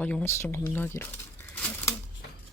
아 영수증 겁나 길어.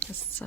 됐어.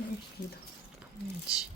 여기다 봉지.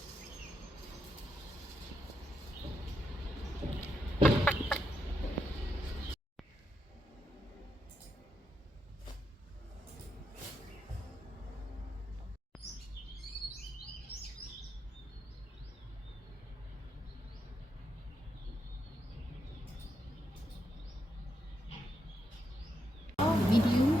미디움?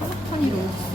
할라파니로 있어?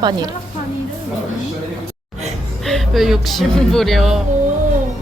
할라파니. 할라파니를 왜 욕심 부려? 오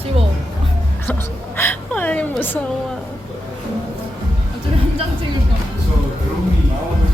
집어 아이 무서워. 어차피 한장 찍을 거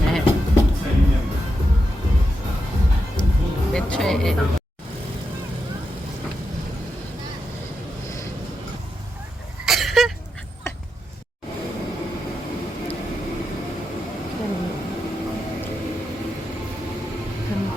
네. 매초에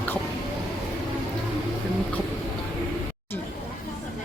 컵 뱀컵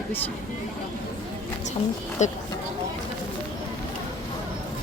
이것이 잔뜩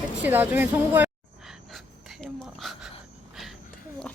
혹시 나중에 청구할 테마 테마방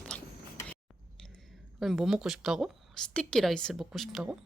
아니 뭐 먹고 싶다고? 스티키 라이스 먹고 싶다고?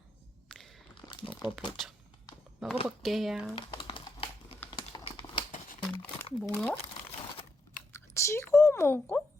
먹어보죠 먹어볼게요 뭐야? 찍어 먹어?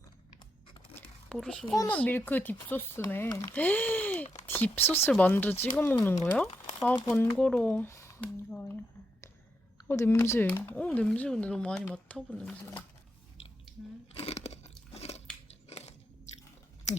모르겠어 코코넛 밀크 딥소스네. 딥소스를 만들어 찍어 먹는 거야? 아 번거로워. 이거야. 어 냄새. 어 냄새 근데 너무 많이 맡아본 냄새.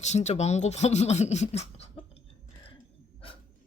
진짜 망고 밥맛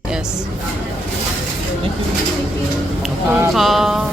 예스 가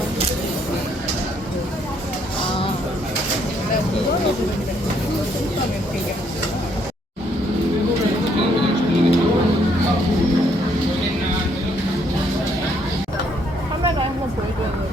카메라에 한번 보여줘야 돼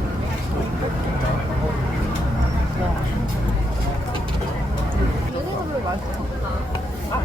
이거는 맛있어 아.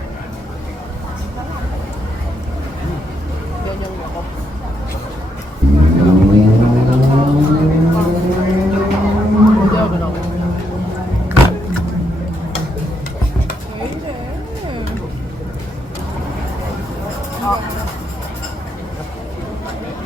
면역 먹어 면역이라고 왜 이래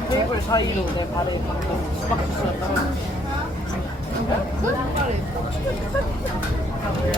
테이블 사이로 내 발에 수박 주스가 떨어져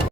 리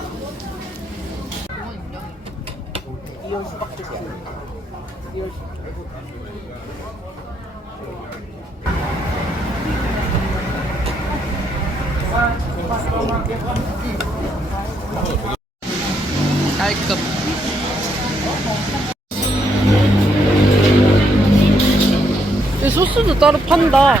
소스도 따로 판다.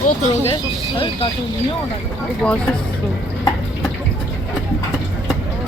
어 그러게? 그러니까 좀 유명하다 이거 맛있어.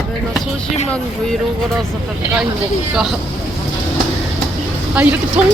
내가 소심한 브이로그라서 가까이 못 가. 아 이렇게 통?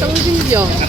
완전 신기하다.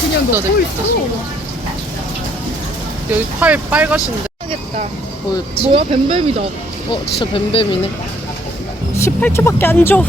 그냥 넣고 있어 여기 팔 빨가신데 하겠다 보였지? 뭐야 뱀뱀이다 어, 진짜 뱀뱀이네. 18초밖에 안 줘.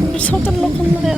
우리 서둘러 건너야.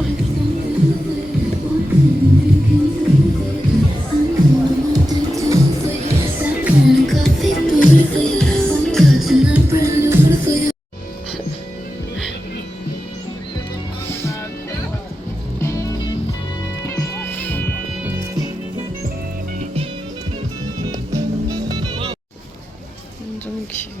귀여워.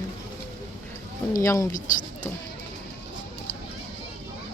아니 양 미쳤다.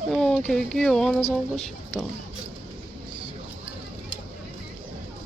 어, 개 귀여워. 하나 사고 싶다.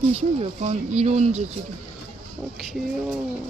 이 심지어 약간 이런 재질이 어, 귀여워.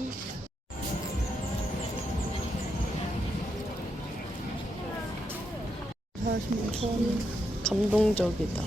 감동적이다.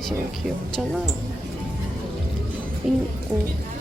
지금 귀엽잖아. 빙고.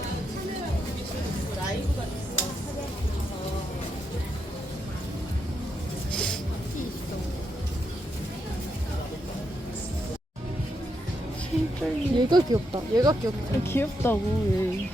귀엽다. 얘가 귀엽다. 귀엽다고 얘.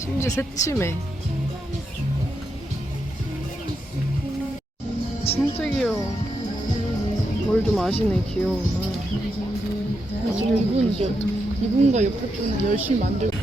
심지어 새침해. 진짜 귀여워. 뭘 좀 아시네 귀여워. 지금 이분 이제 이분과 옆에 분은 열심히 만들고.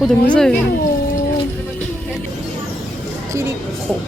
어 냄새. 키리코.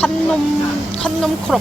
한놈 한놈 크롭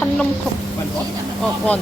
한놈 크롭 어원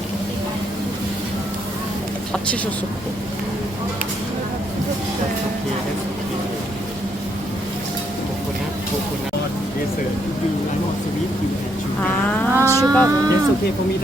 you can choose. 아 슈가고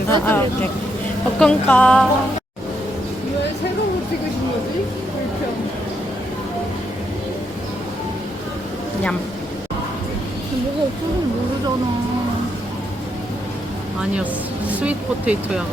아, 아 오케이 볶음가 냠 뭐가 없어서 모르잖아. 아니었어 스윗 포테이토야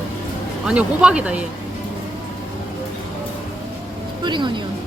아니 호박이다 얘 스프링 어니언.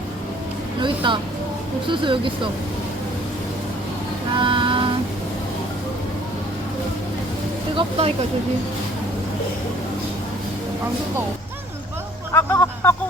여기 있다. 옥수수 여기 있어. 아. 뜨겁다니까 조심. 안 뜨거워. 아 뜨거 따고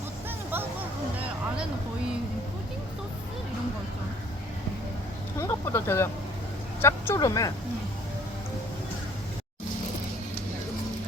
겉에는 바삭바삭한데 안에는 거의 푸딩 소스 이런 거 있잖아. 생각보다 되게 짭조름해.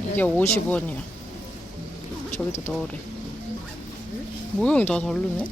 이게 50원이야. 저기다 넣으래. 모양이 다 다르네?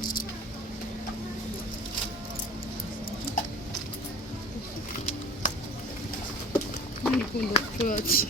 이거 넣어줘야지.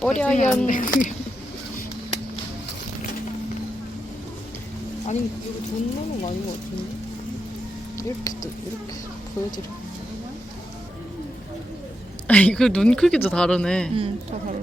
어려요 아니 이거 돈 넣는 거 아닌 것 같은데? 이렇게 또 이렇게 보여드려 아 이거 눈 크기도 다르네 응, 다 달라.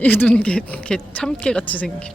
이눈개 개 참깨 같이 생겨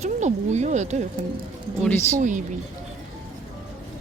좀더 모여야 돼. 약간 우리지. 눈코 입이.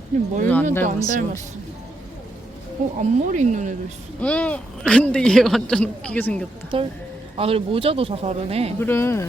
근데 안 멀면 또안 닮았어. 어 앞머리 있는 애도 있어. 응 근데 얘 완전 웃기게 생겼다 딸. 아 그래 모자도 다 다르네. 그래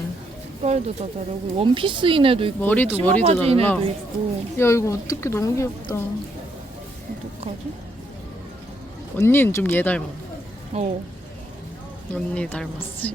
색깔도 다 다르고 원피스인 애도 있고 머리도 머리도 바지인 달라. 애도 있고 야 이거 어떻게 너무 귀엽다 어떡하지? 언니는 좀 얘 닮아 어. 언니 닮았어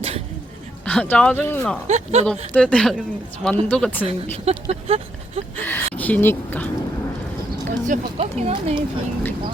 아 짜증나 나 넙대대하게 생겼어 만두같이 생겨 기니까 아 진짜 가깝긴 하네 비행기가.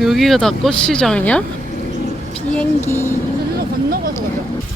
여기가 다 꽃시장이야? 비행기 건너 건너가서 가자.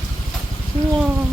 우와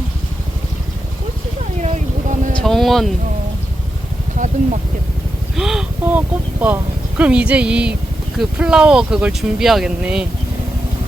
꽃시장이라기보다는 정원 어 가든 마켓. 어 꽃봐 그럼 이제 이 그 플라워 그걸 준비하겠네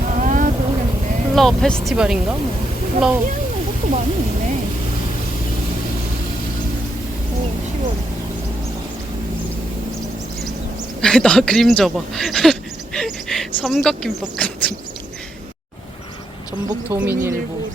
아 그러겠네. 플라워 페스티벌인가? 뭐. 플라워 피하는 것도 많이 있네. 오 10월. 나 그림자 봐. 삼각김밥 같은. 전북 도민일보.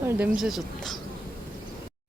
헐 냄새 좋다.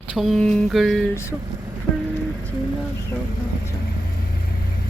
정글 숲을 지나서 가자.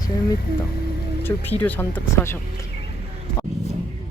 재밌다. 저 비료 잔뜩 사셨다.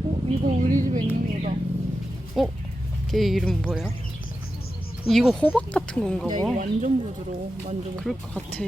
어 이거 우리 집에 있는 거다. 어? 걔 이름 뭐야? 이거 호박 같은 건가 야 이거 봐. 완전 부드러워. 만져봐. 그럴 것 같아.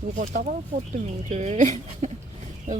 뭐가 따가울 것 때문에 어제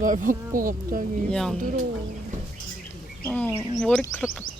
말 바꿔 갑자기 미안. 부드러워. 어, 머리카락 같아.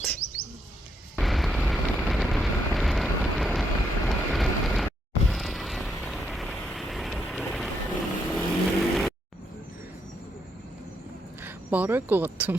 말할 것 같음.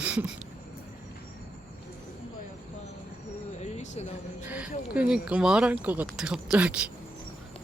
뭔가 약간 그 앨리스 나오는 철사고. 그러니까 말할 것 같아 갑자기.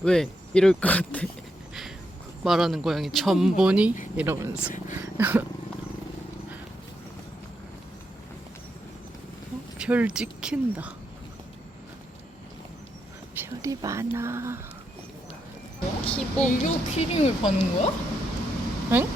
왜? 이럴 것 같아. 말하는 고양이 전 보니? 이러면서. 별 찍힌다. 별이 많아. 이거 키링을 파는 거야? 응?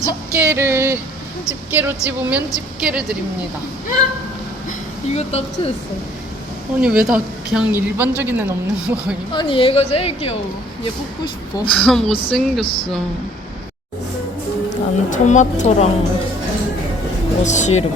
집게를 집게로 찝으면 집게를 드립니다. 이거 납치했어. 아니 왜 다 그냥 일반적인 애는 없는 거예요? 아니 얘가 제일 귀여워. 얘 뽑고 싶어. 아 못생겼어. 난 토마토랑 머쉬룸.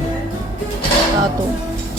나도.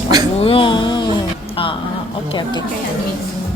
아 뭐야? 아 오케이 오케이.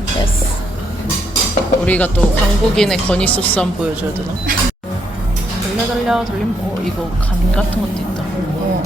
됐어. 우리가 또 한국인의 건이 소스 한번 보여줘야 되나? 달려 달려 돌림. 어 이거 간 같은 것도 있다. 어.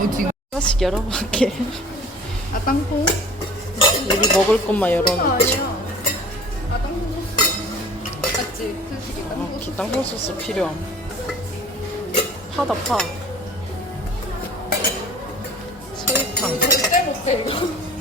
오징어. 하나씩 열어볼게. 아 땅콩? 우리 먹을 것만 열어놓. 아니야. 아 땅콩 소스. 맞지? 땅콩 어, 땅콩 소스 필요함. 파다 파. 설탕. 절대 못해 이거.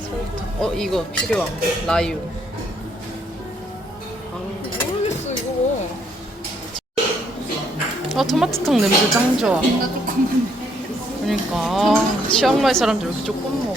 설탕. 어 이거 필요함. 라유. 아 토마토탕 냄새 짱 좋아. 그러니까 아, 치앙마이 사람들 왜 이렇게 조금 먹어?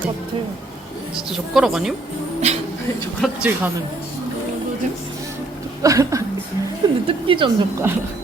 같아. 진짜 젓가락 아님? 젓가락질 가능. 근데 뜯기 전 젓가락.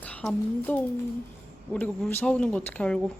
감동. 우리가 물 사오는 거 어떻게 알고?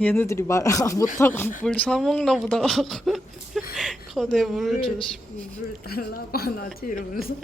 얘네들이 말 못하고 물 사먹나 보다 하고 거대 물을 주시 물 달라고 하나지 이러면서.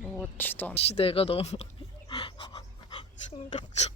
먹지도 않 시대가 너무 생각져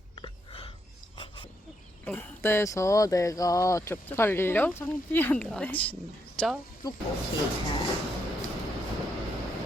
어때서 내가 쪽팔려? 창피한데. 아 진짜?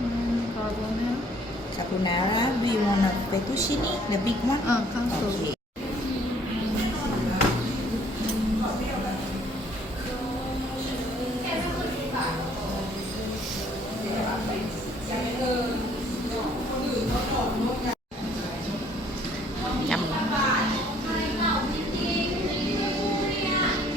음, 가보면. Carbonara, do you want a fettuccine, the big one? 아 칸소.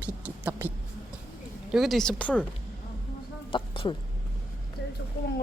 빅 있다 빅 여기도 있어 풀딱 풀. 제일 조그만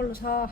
걸로 사.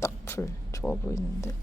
딱 풀. 좋아 보이는데?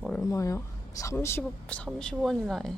얼마야? 30, 30원이나 해.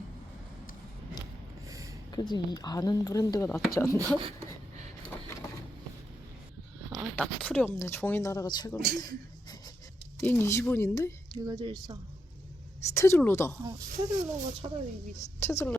그래도 이 아는 브랜드가 낫지 않나? 아, 딱 풀이 없네. 종이 나라가 최고인데. 얘는 20원인데? 이거 제일 싸. 스테줄로다. 어 스테딜러가 차라리 위. 스테줄로.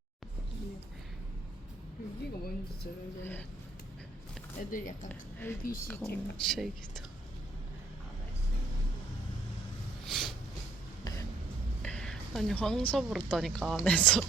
여기가 뭔지 잘 알잖아. 애들 약간 LBC 음, 쉐이크다. 아니 황사 불었다니까 안에서.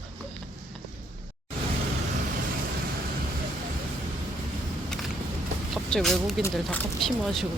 갑자기 외국인들 다 커피 마시고.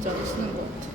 진짜 안 쓰는 것 같아.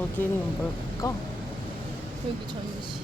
여기는 뭘까? 여기 전시.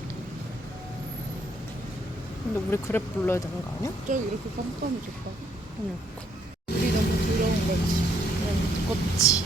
근데 우리 그랩 불러야 되는 거 아니야? 갑자기 이렇게 깜깜해졌다. 그러니까. 우리 너무 더러운 거지. 꽃이.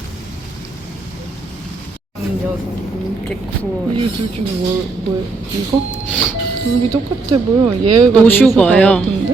녀석. 개쿠. 이둘 중에 뭐, 뭐, 이거? 둘이 똑같아 보여. 얘가 노슈가야. 노슈가 같은데?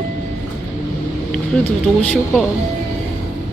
그래도 노슈가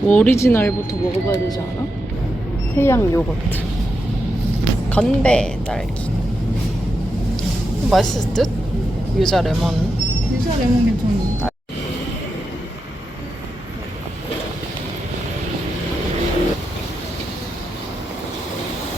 오리지널부터 먹어봐야 되지 않아? 태양 요거트 건배 딸기 맛있을 듯? 유자 레몬. 유자 레몬 괜찮네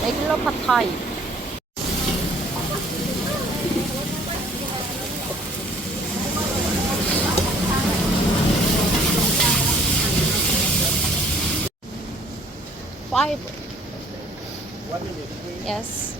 레귤러 파타이 파이브 Yes.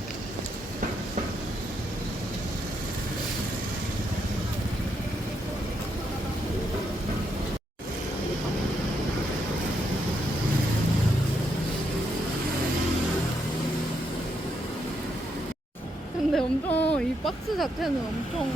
근데 엄청 이 박스 자체는 엄청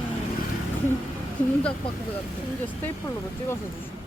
공작 박스 같아. 심지어 스테이플러로 찍어서 주시.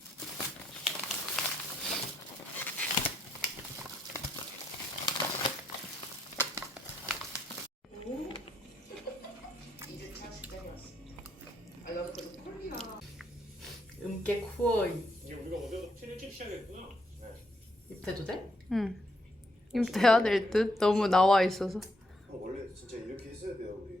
좀 돼야 될 듯? 너무 나와 있어서. 아, 원래 진짜 이렇게 했어야 돼요 우리.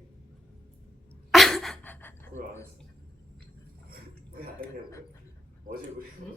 그걸 안 했어. 왜 안 했냐고? 어제 우리 그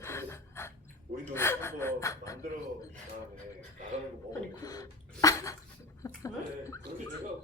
우리 돈 한번 만들어 다음에 나가는 거 먹고. 근데 그- 네, 그렇게 내가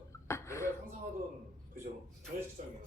내가 항상 하던 그죠 중회식장에는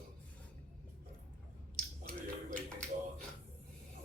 오늘 여유가 있는가.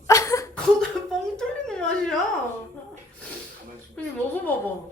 그거 뻥 뚫리는 맛이야. 언니 먹어봐봐.